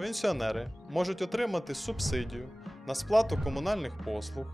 Пенсіонери можуть отримати субсидію на сплату комунальних послуг,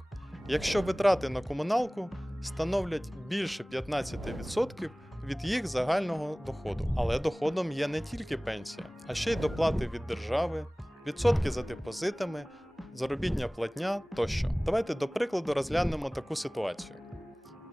якщо витрати на комуналку становлять більше 15% від їх загального доходу. Але доходом є не тільки пенсія, а ще й доплати від держави, відсотки за депозитами, заробітня платня тощо. Давайте до прикладу розглянемо таку ситуацію.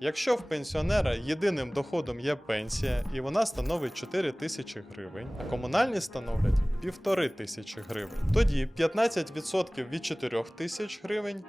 Якщо в пенсіонера єдиним доходом є пенсія і вона становить 4 тисячі гривень, а комунальні становлять 1,5 тисячі гривень, тоді 15% від 4 тисяч гривень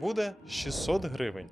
буде 600 гривень.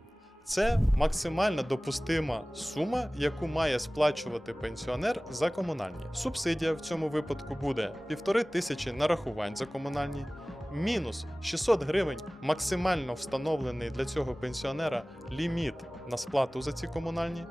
Це максимально допустима сума, яку має сплачувати пенсіонер за комунальні. Субсидія в цьому випадку буде 1,5 тисячі нарахувань за комунальні, мінус 600 гривень максимально встановлений для цього пенсіонера ліміт на сплату за ці комунальні,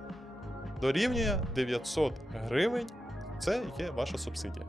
дорівнює 900 гривень. Це є ваша субсидія.